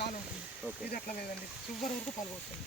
చాలా ఉంటుంది. ఇది అట్లా లేదండి. చివరి వరకు పాలు పోతుంది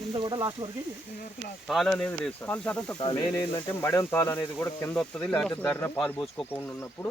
కింద కూడా లాస్ట్ వరకు దీని వరకు లాస్ట్ తాలు అనేది లేదు సార్. పాలు శాతం తక్కువ. మెయిన్ ఏంటంటే మడెం తాలు అనేది కూడా కింద వస్తుంది లేకపోతే దరిన పాలు పోసుకోకుండా ఉన్నప్పుడు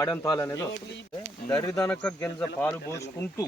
మడెం తాలు అనేది వస్తుంది. దరిదనక గింజ పాలు పోసుకుంటూ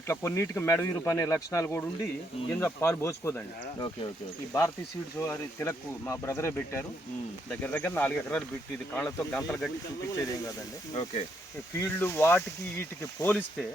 ఇట్లా కొన్నిటికి మెడవీరు పనే లక్షణాలు కూడా ఉండి గింజ పాలు పోసుకోదండి. ఓకే ఓకే ఈ భారతీయ సీడ్స్ వారి తిలక్ మా బ్రదరే పెట్టారు. దగ్గర దగ్గర నాలుగు ఎకరాలు పెట్టి ఇది కాళ్ళతో గంతలు కట్టి చూపించేది ఏం కాదండి. ఓకే. ఈ ఫీల్డ్ వాటికి వీటికి పోలిస్తే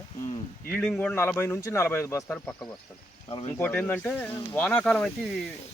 ఈల్డింగ్ కూడా నలభై నుంచి నలభై ఐదు బస్తాలు పక్కకు వస్తుంది. ఇంకోటి ఏంటంటే వానాకాలం అయితే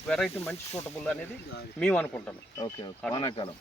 వెరైటీ మంచి సూటబుల్ అనేది మేము అనుకుంటాం ఓకే వానాకాలం.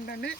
ఏంటంటే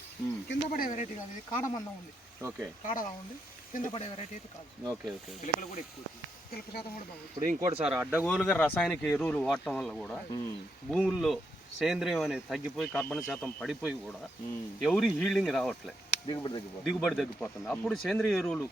కింద పడే వెరైటీ కాదు ఇది కాడ మందం ఉంది. ఓకే. కాడగా ఉంది కింద పడే వెరైటీ అయితే కాదు. Okay okay. చిలక శాతం కూడా బాగుంది. ఇప్పుడు ఇంకోటి సార్ అడ్డగోలుగా రాసాయనిక ఎరువులు వాడటం వల్ల కూడా భూముల్లో సేంద్రియం అనేది తగ్గిపోయి కర్బన శాతం పడిపోయి కూడా ఎవరి హీల్డింగ్ రావట్లే దిగుబడి దిగుబడి దిగుబడి తగ్గిపోతుంది. అప్పుడు సేంద్రియ ఎరువులు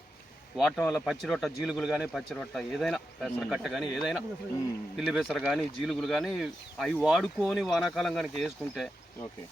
వాడటం వల్ల పచ్చిరొట్ట జీలుగులు కానీ పచ్చిరొట్ట ఏదైనా పెసర కట్ట కానీ ఏదైనా పిల్లి పెసర కానీ జీలుగులు కానీ అవి వాడుకొని వానాకాలం కనుక వేసుకుంటే ఓకే.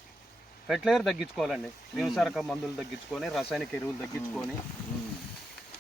ఫెర్టిలైజర్ తగ్గించుకోవాలండి. క్రిమిసరక మందులు తగ్గించుకొని రసాయనిక ఎరువులు తగ్గించుకొని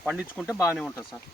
పండించుకుంటే బాగానే ఉంటుంది సార్.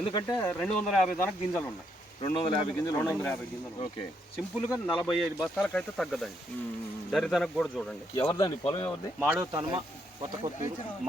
ఎందుకంటే రెండు వందల యాభై దాకా గింజలు ఉన్నాయి. రెండు వందల యాభై గింజలు రెండు వందల యాభై గింజలు ఓకే. సింపుల్గా నలభై ఐదు బస్తాలకైతే తగ్గదండి. దరిదనకు కూడా చూడండి. ఎవరిదండి? పొలం ఎవరిది? మాడవ తనుమ కొత్త కొత్త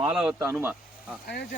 మాలవత్త హనుమ. అయోధ్య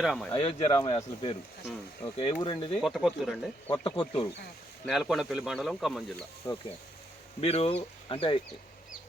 రామయ్య అయోధ్య రామయ్య అసలు పేరు. ఓకే ఏ ఊరండి ఇది? కొత్త కొత్తూరు అండి. కొత్త కొత్తూరు. నేలకొండపల్లి మండలం ఖమ్మం జిల్లా. ఓకే. మీరు అంటే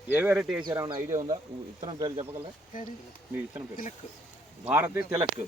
ఏ వెరైటీ వేసారన్న ఐడియా ఉందా? విత్తనం పేరు చెప్పగలరా? మీ విత్తనం పేరు. Tilak. Bharati Tilak.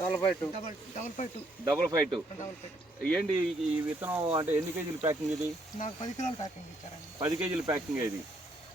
Double five two. Double double five two. Double five two. Double five ఏంటి ఈ- విత్తనం అంటే ఎన్ని కేజీలు ప్యాకింగ్ ఇది? నాకు పది కిలోలు ప్యాకింగ్ ఇచ్చారండి. పది కేజీల ప్యాకింగ్ ఇది.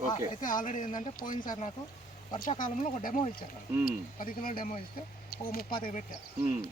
ఓకే. అయితే ఆల్రెడీ ఏంటంటే పోయినసారి నాకు వర్షాకాలంలో ఒక డెమో ఇచ్చారు. పది కిలోలు డెమో ఇస్తే ఒక ముప్పై పెట్టారు.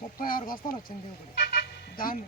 ముప్పై ఆరు బస్తాలు వచ్చింది దిగుబడి దాన్ని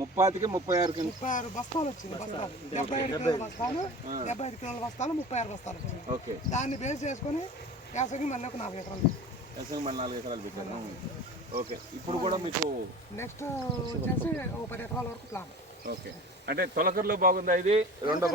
ముప్పాతికి ముప్పై ఆరు ముప్పై ఆరు బస్తాలు వచ్చింది బస్తాలు. డెబ్బై ఐదు కిలోల బస్తాలు డెబ్బై ఐదు కిలోల బస్తాలు ముప్పై ఆరు బస్తాలు వచ్చింది. ఓకే. దాన్ని బేస్ చేసుకొని యాసకి మళ్ళీ ఒక నాలుగు ఎకరాలు మళ్ళీ నాలుగు ఎకరాలు ఓకే. ఇప్పుడు కూడా మీకు నెక్స్ట్ వచ్చేసి ఒక పది ఎకరాల వరకు ప్లాన్ ఓకే. అంటే తొలకర్లో బాగుందా ఇది? రెండో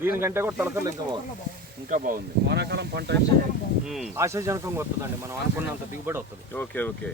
దీనికంటే కూడా తొలకర్లు ఇంకా బాగుంది. ఇంకా బాగుంది. వానాకాలం పంట అయితే ఆశాజనకంగా వస్తుందండి. మనం అనుకున్నంత దిగుబడి వస్తుంది. Okay okay.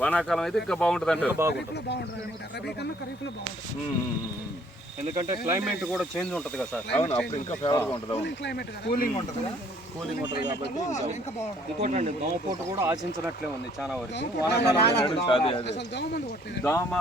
వానాకాలం అయితే ఇంకా బాగుంటుంది ఖరీఫ్లో బాగుంటుంది. ఎందుకంటే క్లైమేట్ కూడా చేంజ్ ఉంటుంది కదా సార్. అవును అప్పుడు ఇంకా ఫేవర్గా ఉంటుంది అవును. కూలింగ్ క్లైమేట్ కదా. కూలింగ్ ఉంటుంది కూలింగ్ ఉంటుంది కాబట్టి ఇంకోటి అండి దోమపోటు కూడా ఆశించినట్లే ఉంది చాలా వరకు. వానాకాలం అదే అదే. అసలు దోమ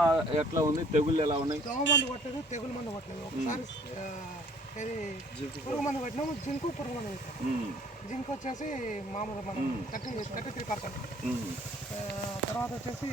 ఎట్లా ఉంది? తెగుళ్ళు ఎలా ఉన్నాయి? దోమ మందు కొట్టలేదు తెగులు మందు కొట్టలేదు. ఇది పురుగు మందు కొట్టినాము జింకు పురుగు మందు జింక్ వచ్చేసి మామూలు మనం థర్టీ థర్టీ త్రీ పర్సెంట్. తర్వాత వచ్చేసి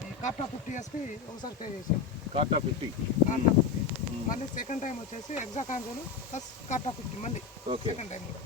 ఈ కాప్టా ఫిఫ్టీ ఎస్పి ఒకసారి పే చేసాం. కాటా ఫిఫ్టీ. కాప్టా ఫిఫ్టీ. మళ్ళీ సెకండ్ టైం వచ్చేసి ఎగ్జాకాన్జోలు ప్లస్ కాప్టా ఫిఫ్టీ మళ్ళీ సెకండ్ టైం ఇది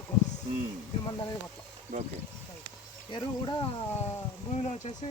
క్లోజ్ ఉమ్, ఇది మంది అనేది కొట్టాం ఓకే. ఎరువు కూడా భూమిలో వచ్చేసి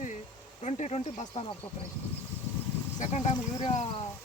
ట్వంటీ ట్వంటీ బస్తా నాకు చొప్పున సెకండ్ టైం యూరియా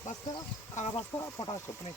బస్తా అర బస్తా పొటాష్ చొప్పున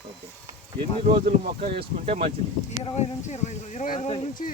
ఎన్ని రోజులు మొక్క వేసుకుంటే మంచిది? ఇరవై నుంచి ఇరవై ఇరవై ఐదు రోజుల నుంచి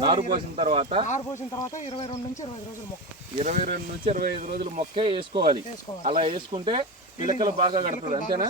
నారు పోసిన తర్వాత? ఆరు పోసిన తర్వాత ఇరవై రెండు నుంచి ఇరవై ఐదు రోజులు మొక్క. ఇరవై రెండు నుంచి ఇరవై ఐదు రోజులు మొక్కే వేసుకోవాలి. అలా వేసుకుంటే పిలకలు బాగా కడుతుంది అంతేనా?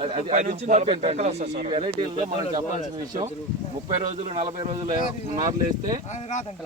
అది అది ఈ వెరైటీల్లో మనం చెప్పాల్సిన విషయం ముప్పై రోజులు నలభై రోజులు నారులు వేస్తే రాదండి.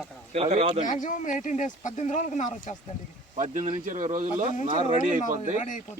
రాదు మాక్సిమం ఎయిటీన్ డేస్ పద్దెనిమిది రోజులకు నారు వచ్చేస్తుంది పద్దెనిమిది నుంచి ఇరవై రోజుల్లో నారు రెడీ అయిపోద్ది.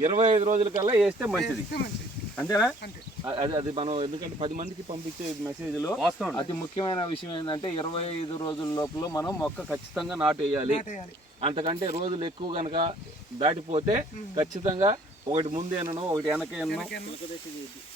ఇరవై ఐదు రోజుల కల్లా వేస్తే మంచిది. అంతేనా? అది అది మనం ఎందుకంటే పది మందికి పంపించే మెసేజ్లో అతి ముఖ్యమైన విషయం ఏంటంటే ఇరవై ఐదు రోజుల లోపల మనం మొక్క ఖచ్చితంగా నాటేయాలి. నాటేయాలి. అంతకంటే రోజులు ఎక్కువ కనుక దాటిపోతే ఖచ్చితంగా ఒకటి ముందేనను ఒకటి వెనకేనను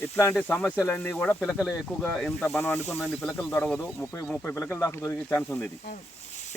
ఇట్లాంటి సమస్యలన్నీ కూడా పిలకలు ఎక్కువగా ఇంత మనం అనుకున్నన్ని పిలకలు దొరకదు. ముప్పై ముప్పై పిలకల దాకా దొరికే ఛాన్స్ ఉంది ఇది.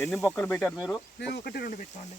ఎన్ని మొక్కలు పెట్టారు మీరు? ఒకటి రెండు పెట్టామండి.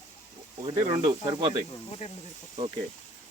ఒకటి రెండు సరిపోతాయి. ఓకే.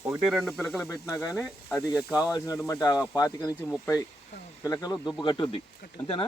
ఒకటి రెండు పిలకలు పెట్టినా కానీ అది కావాల్సినటువంటి ఆ పాతిక నుంచి ముప్పై పిలకలు దుబ్బు కట్టుద్ది. అంతేనా?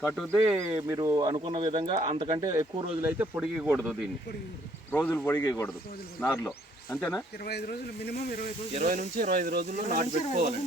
కట్టుద్ది మీరు అనుకున్న విధంగా అంతకంటే ఎక్కువ రోజులు అయితే పొడిగకూడదు దీన్ని. పొడిగి రోజులు పొడిగకూడదు నారులో. అంతేనా? ఇరవై ఐదు రోజులు మినిమం ఇరవై ఐదు రోజులు ఇరవై నుంచి ఇరవై ఐదు రోజుల్లో నాటు పెట్టుకోవాలి.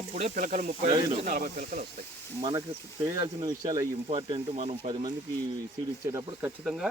అప్పుడే పిలకలు ముప్పై నలభై పిలకలు వస్తాయి. మనకు చేయాల్సిన విషయాలు అవి ఇంపార్టెంట్ మనం పది మందికి సీడ్ ఇచ్చేటప్పుడు ఖచ్చితంగా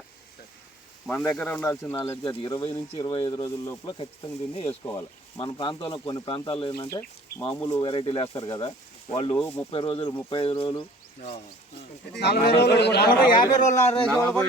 మన దగ్గర ఉండాల్సిన నాలెడ్జ్ అది ఇరవై నుంచి ఇరవై ఐదు రోజుల లోపల ఖచ్చితంగా దీన్ని వేసుకోవాలి. మన ప్రాంతంలో కొన్ని ప్రాంతాల్లో ఏంటంటే మామూలు వెరైటీలు వేస్తారు కదా వాళ్ళు ముప్పై రోజులు ముప్పై ఐదు రోజులు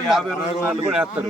యాభై రోజుల కూడా వేస్తారు.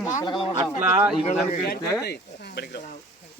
అట్లా ఇవి కనిపిస్తే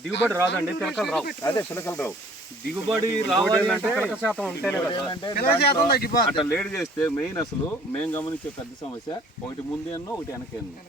దిగుబడి రాదండి పిలకలు రావు. అదే చిలకలు రావు. దిగుబడి రావాలి అంటే పిలక శాతం ఉంటేనే కదా ఏంటంటే అట్లా లేట్ చేస్తే మెయిన్ అసలు మేము గమనించే పెద్ద సమస్య ఒకటి ముందే అన్నో ఒకటి వెనకేన్నో.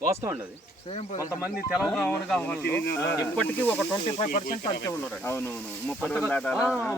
వాస్తవం అండి అది. కొంతమంది తెలంగాణ ఇప్పటికీ ఒక ట్వంటీ ఫైవ్ పర్సెంట్ అంతే ఉన్నారు అవునవును.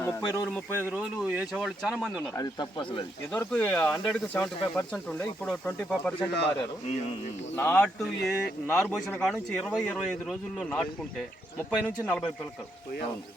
ముప్పై రోజులు ముప్పై ఐదు రోజులు వేసేవాళ్ళు చాలా మంది ఉన్నారు. అది తప్పు అసలు ఇదివరకు హండ్రెడ్కి సెవెంటీ ఫైవ్ పర్సెంట్ ఉండే ఇప్పుడు ట్వంటీ ఫైవ్ పర్సెంట్ మారారు. నాటు ఏ నారు పోసిన కాడ నుంచి ఇరవై ఇరవై ఐదు రోజుల్లో నాటుకుంటే ముప్పై నుంచి నలభై పిలకలు.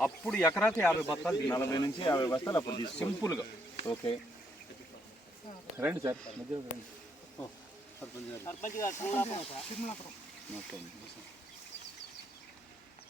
అప్పుడు ఎకరాకి యాభై తీయాలి. నలభై నుంచి యాభై బస్తాలు అప్పుడు సింపుల్గా ఓకే. రండి సార్. మధ్యలోకి రండి.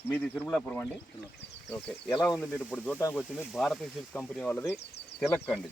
మీది తిరుమలాపురం అండి? ఓకే. ఎలా ఉంది మీరు ఇప్పుడు చూడటానికి వచ్చింది? భారతీయ సీడ్స్ కంపెనీ వాళ్ళది తిలక్ అండి.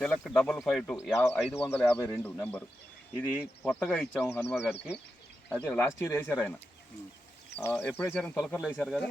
Tilak double five two yeah ఐదు వందల యాభై రెండు నెంబరు. ఇది కొత్తగా ఇచ్చాము హనుమ గారికి. అయితే లాస్ట్ ఇయర్ వేశారు ఆయన. ఎప్పుడు వేశారని తొలకర్లో వేశారు కదా?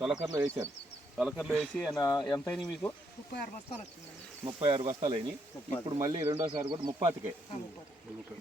తొలకర్లో వేశారు. తొలకర్లో వేసి ఆయన ఎంత అయినాయి మీకు? ముప్పై ఆరు బస్తాలు వచ్చింది ముప్పై ఆరు బస్తాలు అయినాయి. ఇప్పుడు మళ్ళీ రెండోసారి కూడా ముప్పాతికే.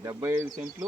డెబ్బై ఐదు సెంట్లు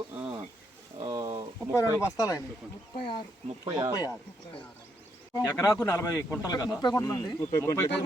ముప్పై బస్తాలు ముప్పై ఆరు. ముప్పై ఆరు. ఎకరాకు నలభై కుంటలు కదా? ముప్పై కుంటలు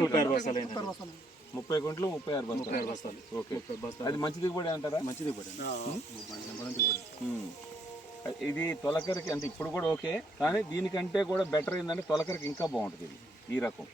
ముప్పై ఆరు బస్తాలు. ముప్పై గుంటలు ముప్పై ఆరు బస్తాలు. ఓకే. అది మంచి దిగుబడి అంటారా? మంచి దిగుబడి ఇది తొలకరికి అంటే ఇప్పుడు కూడా ఓకే కానీ దీనికంటే కూడా బెటర్ ఏంటంటే తొలకరికి ఇంకా బాగుంటుంది ఇది. ఈ రకం.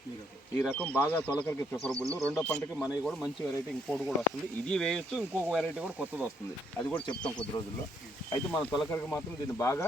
ఈ రకం. బాగా తొలకరికి ప్రిఫరబుల్ రెండో పంటకి మనకి కూడా మంచి వెరైటీ ఇంకోటి కూడా వస్తుంది. ఇది వేయొచ్చు ఇంకొక వెరైటీ కూడా కొత్తది వస్తుంది. అది కూడా చెప్తాం కొద్ది రోజుల్లో. అయితే మన తొలకరికి మాత్రం దీన్ని బాగా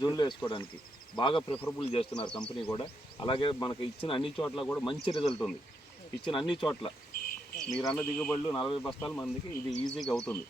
జూన్లో వేసుకోవడానికి బాగా ప్రిఫరబుల్ చేస్తున్నారు కంపెనీ కూడా. అలాగే మనకి ఇచ్చిన అన్ని చోట్ల కూడా మంచి రిజల్ట్ ఉంది. ఇచ్చిన అన్ని చోట్ల. మీరు అన్న దిగుబడులు నలభై బస్తాల మందికి ఇది ఈజీగా అవుతుంది.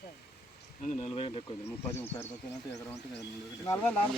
నలభై గంట ఎక్కువ ముప్పై ముప్పై అంటే ఎకరం అంటే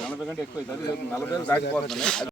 నలభై కంటే ఎక్కువ నలభై దాటిపోతుంది